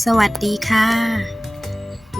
สวัสดีค่ะ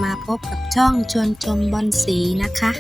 มาพบกับช่องชวนชมบอลสีนะคะ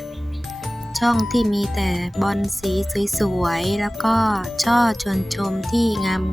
ช่องที่มีแต่บอลสีสวยๆ แล้วก็ช่อชวนชมที่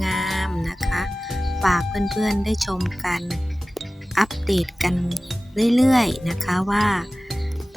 งามๆนะคะ ฝากเพื่อนๆได้ชมกัน อัปเดตกันเรื่อยๆนะคะว่า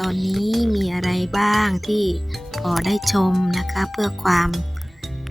ตอนนี้มีอะไรบ้างที่พอได้ชมนะคะเพื่อความ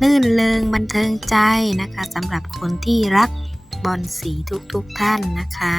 ลื่นเลงบันเทิงใจนะคะสำหรับคนที่รัก บอลสีทุกๆทท่านนะคะ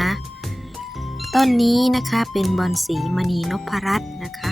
ต้นนี้นะคะเป็นบอลสีมณีนพรัตน์นะคะ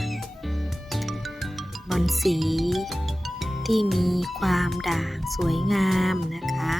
บอลสีที่มีความด่างสวยงามนะคะ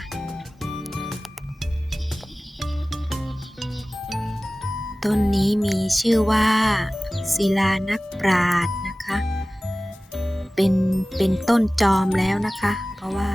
ต้นนี้มีชื่อว่าศิลานักปราดนะคะ เป็นเป็นต้นจอมแล้วนะคะ เพราะว่า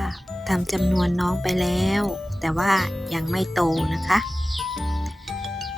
ทำจำนวนน้องไปแล้ว แต่ว่ายังไม่โตนะคะ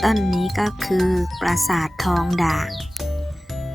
ต้นนี้ก็คือปราสาททองด่าง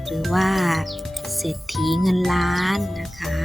หรือว่าเศรษฐีเงินล้านนะคะ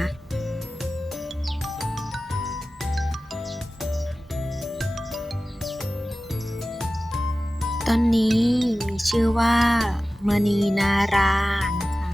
ต้นนี้มีชื่อว่ามณีนารานะคะ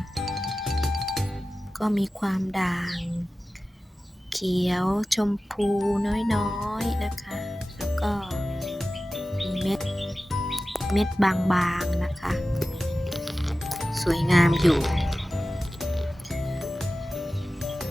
ก็มีความด่าง เขียวชมพูน้อยๆนะคะ แล้วก็มีเม็ดเม็ดบางๆนะคะ สวยงามอยู่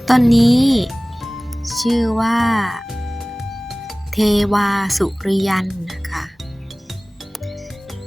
ต้นนี้ชื่อว่า เทวาสุริยันนะคะ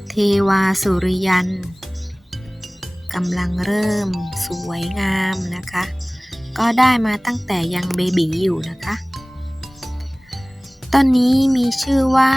เทวาสุริยันกำลังเริ่มสวยงามนะคะ ก็ได้มาตั้งแต่ยังเบบีอยู่นะคะ ต้นนี้มีชื่อว่า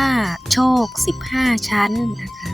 โชค 15 ชั้นนะคะ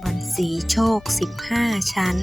บอนสีโชค 15 ชั้น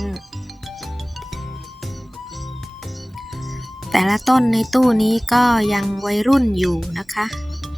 แต่ละต้นในตู้นี้ก็ยังวัยรุ่นอยู่นะคะ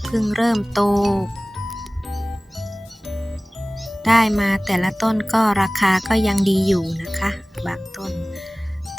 เพิ่งเริ่มโต ได้มาแต่ละต้นก็ราคาก็ยังดีอยู่นะคะ บางต้น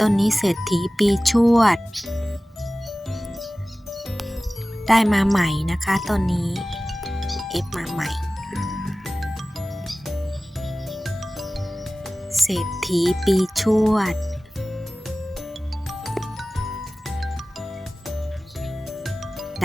ต้นนี้เศรษฐีปีชวด ได้มาใหม่นะคะต้นนี้เอฟมาใหม่ เศรษฐีปีชวด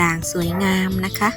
ด่างสวยงามนะคะ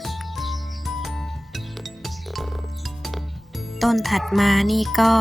ต้นถัดมานี่ก็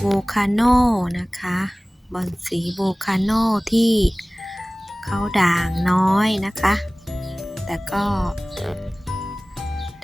โวคาโนนะคะ บอนสีโวคาโนที่เขาด่างน้อยนะคะ แต่ก็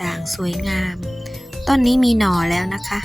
ด่างสวยงาม ต้นนี้มีหน่อแล้วนะคะ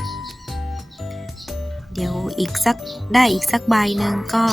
เดี๋ยวอีกสักได้อีกสักใบหนึ่งก็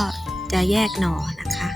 จะแยกหน่อนะคะ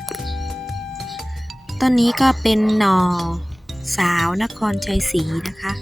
ต้นนี้ก็เป็นหน่อสาวนครชัยศรีนะคะ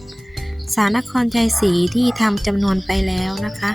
สาวนครชัยศรีที่ทำจำนวนไปแล้วนะคะ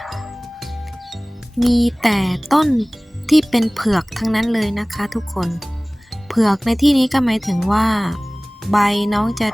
มีแต่ต้น ที่เป็นเผือกทั้งนั้นเลยนะคะทุกคน เผือกในที่นี้ก็หมายถึงว่า ใบน้องจะ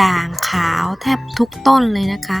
ด่างขาวแทบทุกต้นเลยนะคะ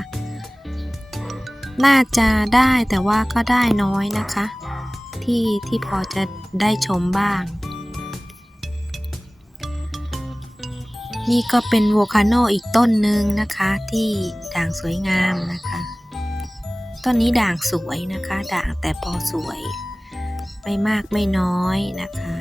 น่าจะได้แต่ว่าก็ได้น้อยนะคะ ที่ที่พอจะได้ชมบ้าง นี่ก็เป็นโวคาโนอีกต้นหนึ่งนะคะที่ด่างสวยงามนะคะ ต้นนี้ด่างสวยนะคะ ด่างแต่พอสวย ไม่มากไม่น้อยนะคะ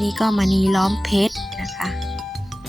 นี่ก็มณีล้อมเพชรนะคะ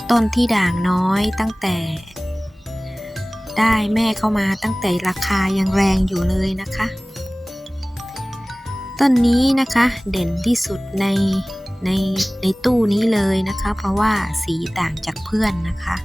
ต้นที่ด่างน้อยตั้งแต่ ได้แม่เข้ามาตั้งแต่ราคายังแรงอยู่เลยนะคะ ต้นนี้นะคะเด่นที่สุดในในในตู้นี้เลยนะคะ เพราะว่าสีต่างจากเพื่อนนะคะ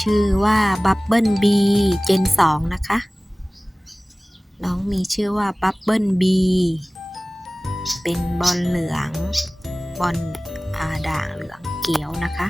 ชื่อว่า Bubble B Gen 2นะคะ น้องมีชื่อว่า Bubble B เป็นบอลเหลือง บอลอาด่างเหลืองเขียวนะคะ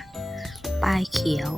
ป้ายเขียว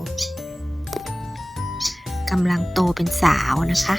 กำลังโตเป็นสาวนะคะ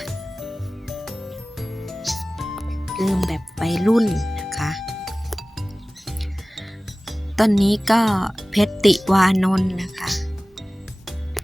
เริ่มแบบวัยรุ่นนะคะต้นนี้ก็เพชรติวานนท์นะคะ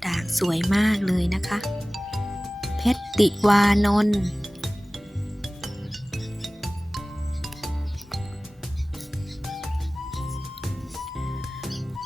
ด่างสวยมากเลยนะคะ เพชรติวานนท์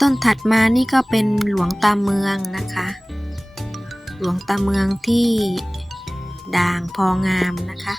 ต้นถัดมานี่ก็เป็นหลวงตาเมืองนะคะ หลวงตาเมืองที่ด่างพองามนะคะ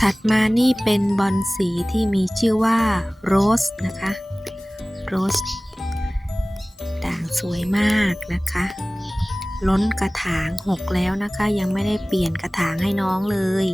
ถัดมานี่เป็นบอลสีที่มีชื่อว่าโรสนะคะโรสด่างสวยมากนะคะ ล้นกระถางหกแล้วนะคะ ยังไม่ได้เปลี่ยนกระถางให้น้องเลย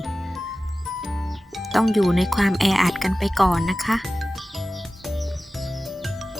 ต้องอยู่ในความแออัดกันไปก่อนนะคะ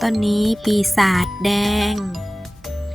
ต้นนี้ปีศาจแดง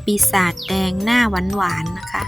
ปีศาจแดงหน้าหวานหวานๆนะคะ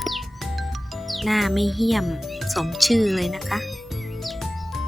หน้าไม่เหี้ยมสมชื่อเลยนะคะ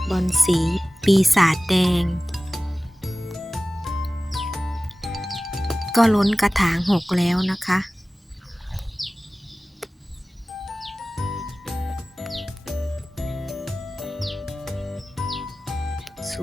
บอลสี ปีศาจแดง ก็ล้นกระถางหกแล้วนะคะ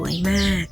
วยมาก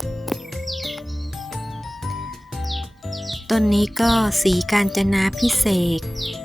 ต้นนี้ก็สีการจนาพิเศษ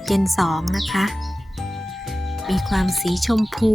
เจนสองนะคะ มีความสีชมพู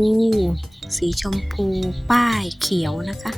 สีชมพูป้ายเขียวนะคะ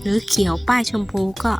หรือเขียวป้ายชมพูก็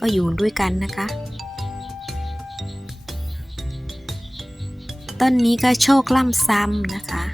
ก็อยู่ด้วยกันนะคะต้นนี้ก็โชคล่ำซ้ำนะคะ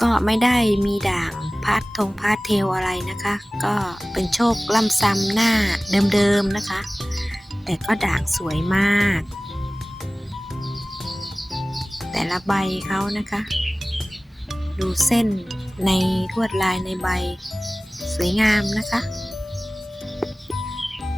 ก็ไม่ได้มีด่าง พาดทงพาดเทลอะไรนะคะ ก็เป็นโชคล่ำซ้ำหน้าเดิมๆนะคะ แต่ก็ด่างสวยมาก แต่ละใบเขานะคะ ดูเส้นในลวดลายในใบสวยงามนะคะ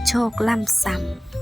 โชคล่ำซ้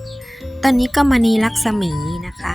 ำตอนนี้ก็มณีลักษมีนะคะ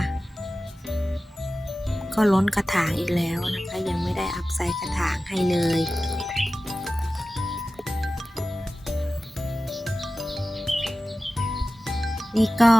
ก็ล้นกระถางอีกแล้วนะคะ ยังไม่ได้อัพไซด์กระถางให้เลย นี่ก็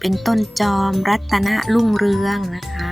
เป็นต้นจอมรัตนรุ่งเรืองนะคะ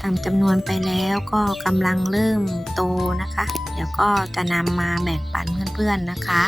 ทำจำนวนไปแล้วก็กำลังเริ่มโตนะคะ เดี๋ยวก็จะนำมาแบ่งปันเพื่อนๆนะคะ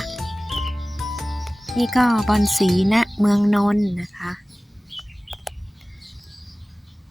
นี่ก็บอลสีณเมืองนนท์นะคะ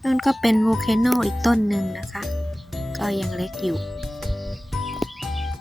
ต้นก็เป็นโวเคโนอีกต้นหนึ่งนะคะ ก็ยังเล็กอยู่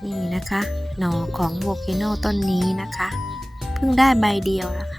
นี่นะคะ หน่อของโวเคโนต้นนี้นะคะ เพิ่งได้ใบเดียวนะคะ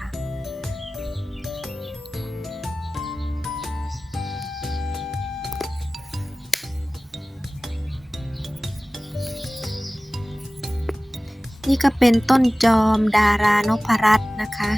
นี่ก็เป็นต้นจอมดารานพรัตน์นะคะ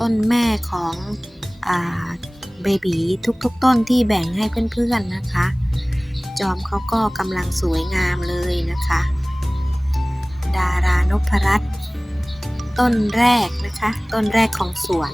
ต้นแม่ของอ่าเบบีทุกๆ ต้นที่แบ่งให้เพื่อนๆนะคะ จอมเขาก็กำลังสวยงามเลยนะคะ ดารานพรัตน์ต้นแรกนะคะ ต้นแรกของสวน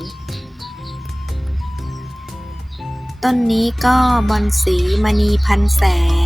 ต้นนี้ก็บอนสีมณีพันแสง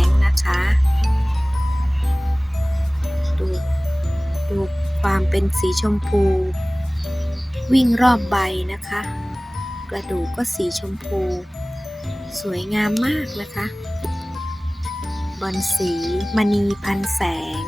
ความเป็นสีชมพู วิ่งรอบใบนะคะ กระดูกก็สีชมพู สวยงามมากนะคะ บอนสีมณีพันแสง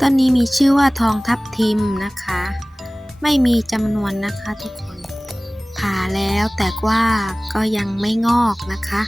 ต้นนี้มีชื่อว่าทองทับทิมนะคะ ไม่มีจำนวนนะคะทุกคนผ่าแล้วแต่ว่าก็ยังไม่งอกนะคะ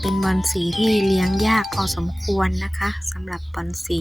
เป็นบอนสีที่เลี้ยงยากพอสมควรนะคะสำหรับบอนสี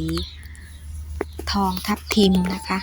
ทองทับทิมนะคะ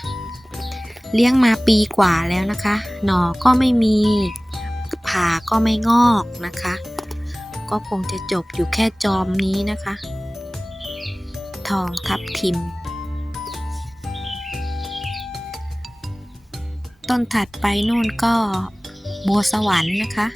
เลี้ยงมาปีกว่าแล้วนะคะ หน่อก็ไม่มีผ่าก็ไม่งอกนะคะ ก็คงจะจบอยู่แค่จอมนี้นะคะ ทองทับทิม ต้นถัดไปนู่นก็บัวสวรรค์นะคะ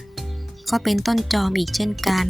ก็เป็นต้นจอมอีกเช่นกัน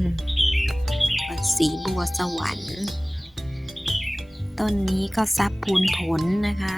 สีบัวสวรรค์ ต้นนี้ก็ซับพูนผลนะคะ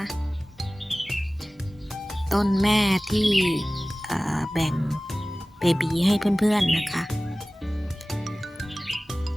ต้นแม่ที่แบ่งเบบีให้เพื่อนๆนะคะ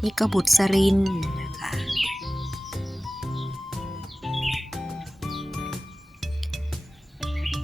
นี่ก็บุตรสรินนะคะ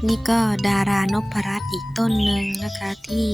นี่ก็ดารานพรัตน์อีกต้นหนึ่งนะคะที่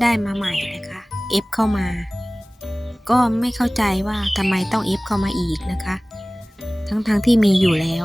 ได้มาใหม่นะคะ เอฟเข้ามา ก็ไม่เข้าใจว่าทำไมต้องเอฟเข้ามาอีกนะคะ ทั้งๆทที่มีอยู่แล้ว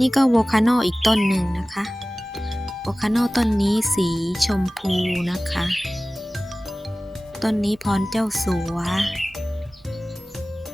นี่ก็โวคาโนอีกต้นหนึ่งนะคะโวคาโนต้นนี้สีชมพูนะคะ ต้นนี้พรเจ้าสัว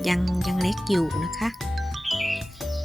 ยังยังเล็กอยู่นะคะ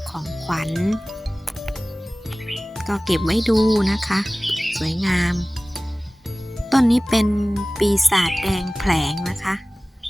ของขวัญ ก็เก็บไว้ดูนะคะ สวยงาม ต้นนี้เป็นปีศาจแดงแผลงนะคะ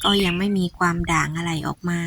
ก็ยังไม่มีความด่างอะไรออกมา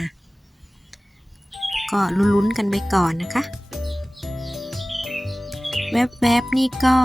ก็ลุ้นๆกันไปก่อนนะคะ แวบๆนี่ก็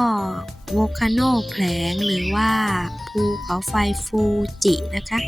โวคาโนแผลงหรือว่าภูเขาไฟฟูจินะคะ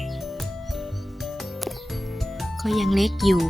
ก็ยังเล็กอยู่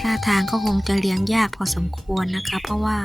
ท่าทางก็คงจะเลี้ยงยากพอสมควรนะคะ เพราะว่า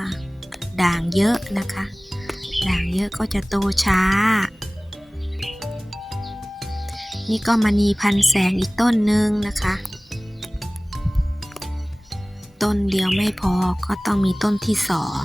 ด่างเยอะนะคะ ด่างเยอะก็จะโตช้า นี่ก็มณีพันแสงอีกต้นหนึ่งนะคะ ต้นเดียวไม่พอก็ต้องมีต้นที่สอง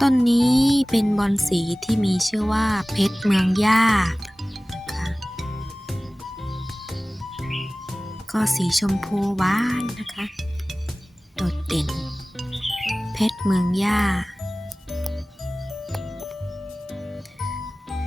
ต้นนี้เป็นบอนสีที่มีชื่อว่าเพชรเมืองย่าก็สีชมพูหวานนะคะ โดดเด่น เพชรเมืองย่า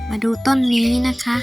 มาดูต้นนี้นะคะ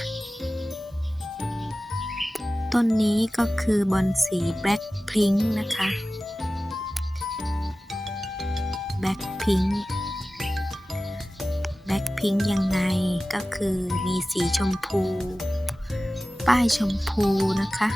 ต้นนี้ก็คือบอนสีแบล็ k พิง k นะคะแบล็ k พิง k แบล็ k พิง k ยังไงก็คือมีสีชมพู ป้ายชมพูนะคะ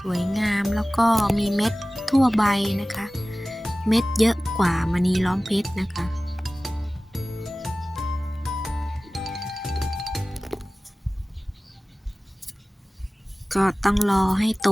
สวยงามแล้วก็มีเม็ดทั่วใบนะคะ เม็ดเยอะกว่ามณีล้อมเพชรนะคะ ก็ต้องรอให้โต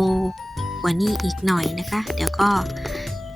กว่านี้อีกหน่อยนะคะ เดี๋ยวก็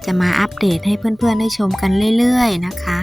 จะมาอัปเดตให้เพื่อนๆได้ชมกันเรื่อยๆนะคะ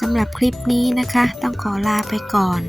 สำหรับคลิปนี้นะคะ ต้องขอลาไปก่อน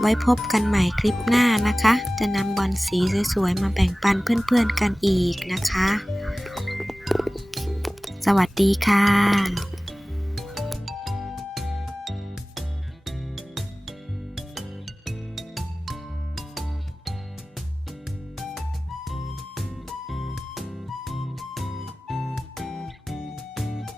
ไว้พบกันใหม่คลิปหน้านะคะ จะนำบอลสีสวยๆ มาแบ่งปันเพื่อนๆกันอีกนะคะ สวัสดีค่ะ